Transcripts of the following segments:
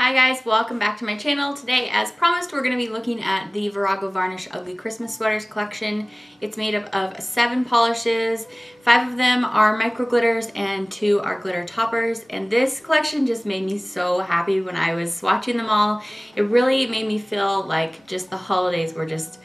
Hi guys, welcome back to my channel. Today, as promised, we're going to be looking at the Virago Varnish Ugly Christmas Sweaters collection. It's made up of seven polishes. Five of them are micro glitters and two are glitter toppers. And this collection just made me so happy when I was swatching them all. It really made me feel like just the holidays were just,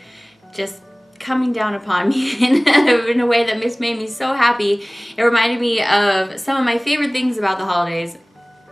just coming down upon me in, in a way that just made me so happy. It reminded me of some of my favorite things about the holidays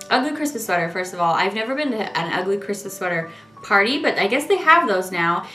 ugly Christmas sweater, first of all. I've never been to an ugly Christmas sweater party, but I guess they have those now.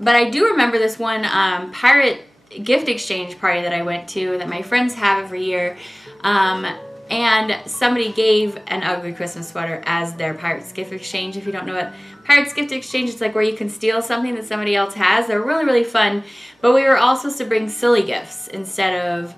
But I do remember this one um, pirate gift exchange party that I went to that my friends have every year. Um, and somebody gave an ugly Christmas sweater as their Pirates gift exchange. If you don't know what Pirates gift exchange is like where you can steal something that somebody else has. They're really, really fun. But we were all supposed to bring silly gifts instead of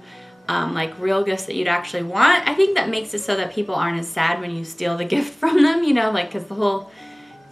um, like real gifts that you'd actually want. I think that makes it so that people aren't as sad when you steal the gift from them, you know, like because the whole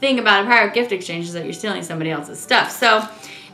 thing about a pirate gift exchange is that you're stealing somebody else's stuff. So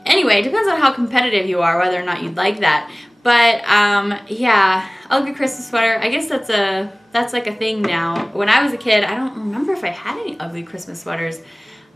anyway, it depends on how competitive you are, whether or not you'd like that. But um, yeah, ugly Christmas sweater. I guess that's a that's like a thing now. When I was a kid, I don't remember if I had any ugly Christmas sweaters.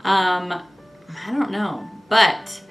Um, I don't know, but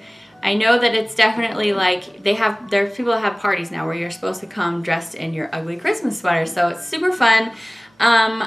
I know that it's definitely like they have there's people that have parties now where you're supposed to come dressed in your ugly Christmas sweater. So it's super fun. Um,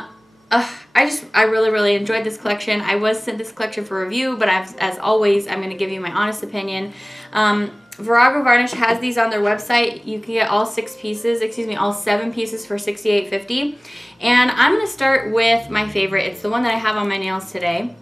uh, I just I really really enjoyed this collection. I was sent this collection for review, but I've, as always, I'm going to give you my honest opinion. Um, Virago Varnish has these on their website. You can get all six pieces, excuse me, all seven pieces for $68.50. And I'm going to start with my favorite. It's the one that I have on my nails today.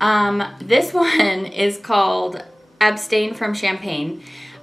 Um, this one is called Abstain from Champagne.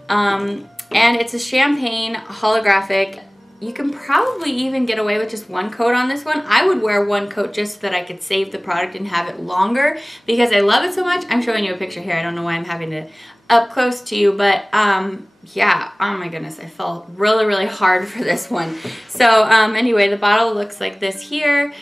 Um, and it's a champagne holographic. You can probably even get away with just one coat on this one. I would wear one coat just so that I could save the product and have it longer because I love it so much. I'm showing you a picture here. I don't know why I'm having to up close to you, but um, yeah, oh my goodness, I felt really, really hard for this one. So um, anyway, the bottle looks like this here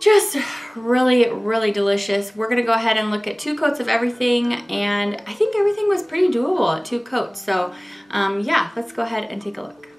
just really, really delicious. We're gonna go ahead and look at two coats of everything and I think everything was pretty doable at two coats. So um, yeah, let's go ahead and take a look.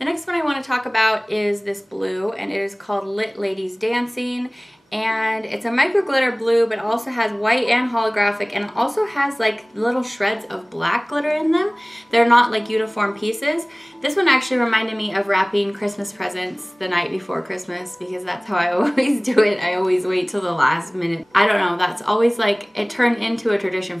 The next one I want to talk about is this blue and it is called Lit Ladies Dancing and it's a micro glitter blue but also has white and holographic and also has like little shreds of black glitter in them. They're not like uniform pieces. This one actually reminded me of wrapping Christmas presents the night before Christmas because that's how I always do it. I always wait till the last minute. I don't know, that's always like, it turned into a tradition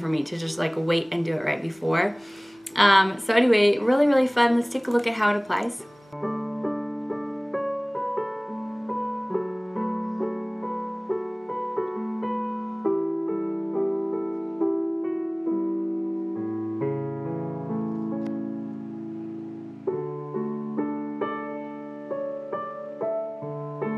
for me to just like wait and do it right before. Um, so anyway, really, really fun. Let's take a look at how it applies.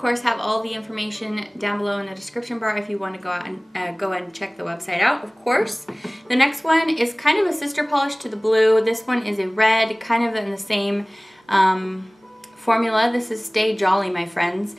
Course have all the information down below in the description bar if you want to go out and uh, go and check the website out, of course. The next one is kind of a sister polish to the blue. This one is a red, kind of in the same um, formula. This is Stay Jolly, my friends.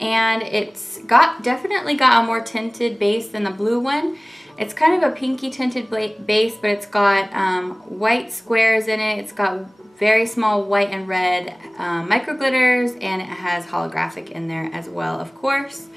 And it's got definitely got a more tinted base than the blue one. It's kind of a pinky tinted base, but it's got um, white squares in it. It's got very small white and red um, micro glitters and it has holographic in there as well, of course.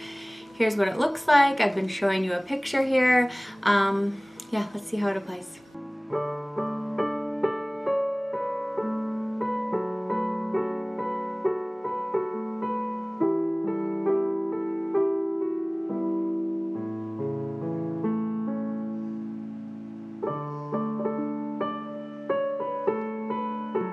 Here's what it looks like. I've been showing you a picture here. Um, yeah, let's see how it applies.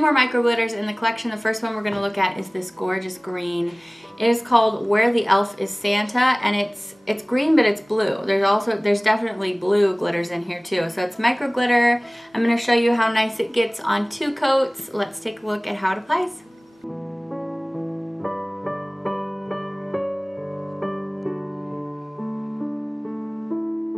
More micro glitters in the collection. The first one we're gonna look at is this gorgeous green. It is called Where the Elf is Santa and it's it's green but it's blue. There's also, there's definitely blue glitters in here too. So it's micro glitter. I'm gonna show you how nice it gets on two coats. Let's take a look at how it applies.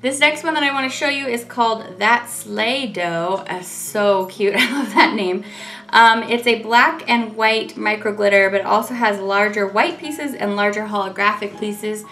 This next one that I want to show you is called That Sleigh-Doh. Uh, so cute. I love that name. Um, it's a black and white micro glitter, but it also has larger white pieces and larger holographic pieces.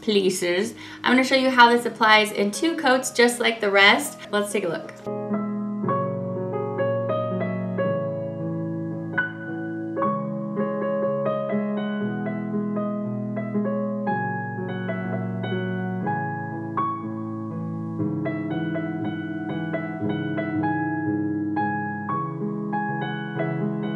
Pieces. I'm going to show you how this applies in two coats just like the rest. Let's take a look.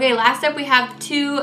Okay, last up we have two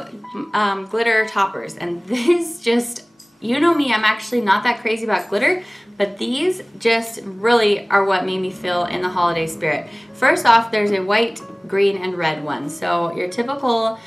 um, glitter toppers and this just, you know me, I'm actually not that crazy about glitter, but these just really are what made me feel in the holiday spirit. First off, there's a white, green, and red one. So your typical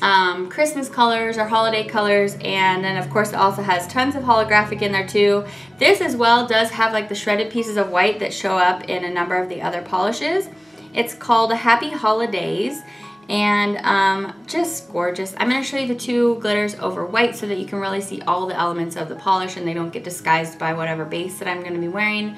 um, Christmas colors or holiday colors and then of course it also has tons of holographic in there too. This as well does have like the shredded pieces of white that show up in a number of the other polishes. It's called Happy Holla Daze and um, just gorgeous. I'm to show you the two glitters over white so that you can really see all the elements of the polish and they don't get disguised by whatever base that I'm to be wearing.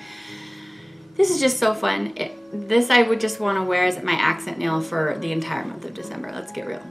This is just so fun. It, this I would just want to wear as my accent nail for the entire month of December. Let's get real.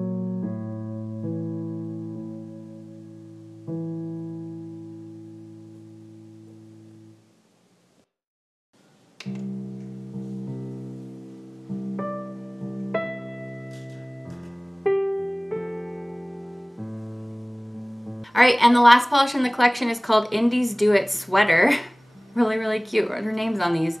All right, and the last polish in the collection is called Indies Do It Sweater. really, really cute. Are Her name's on these.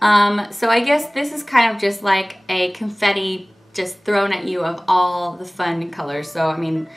Um, so I guess this is kind of just like a confetti just thrown at you of all the fun colors. So, I mean,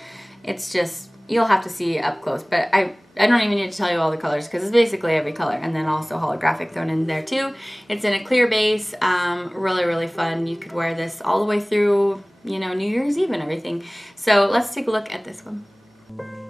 it's just you'll have to see up close, but I, I don't even need to tell you all the colors because it's basically every color and then also holographic thrown in there too. It's in a clear base, um, really, really fun. You could wear this all the way through, you know, New Year's Eve and everything. So let's take a look at this one.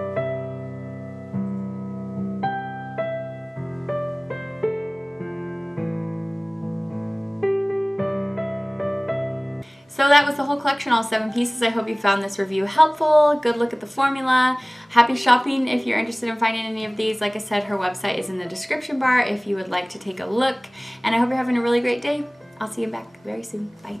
So that was the whole collection, all seven pieces. I hope you found this review helpful. Good look at the formula. Happy shopping if you're interested in finding any of these. Like I said, her website is in the description bar if you would like to take a look. And I hope you're having a really great day. I'll see you back very soon. Bye.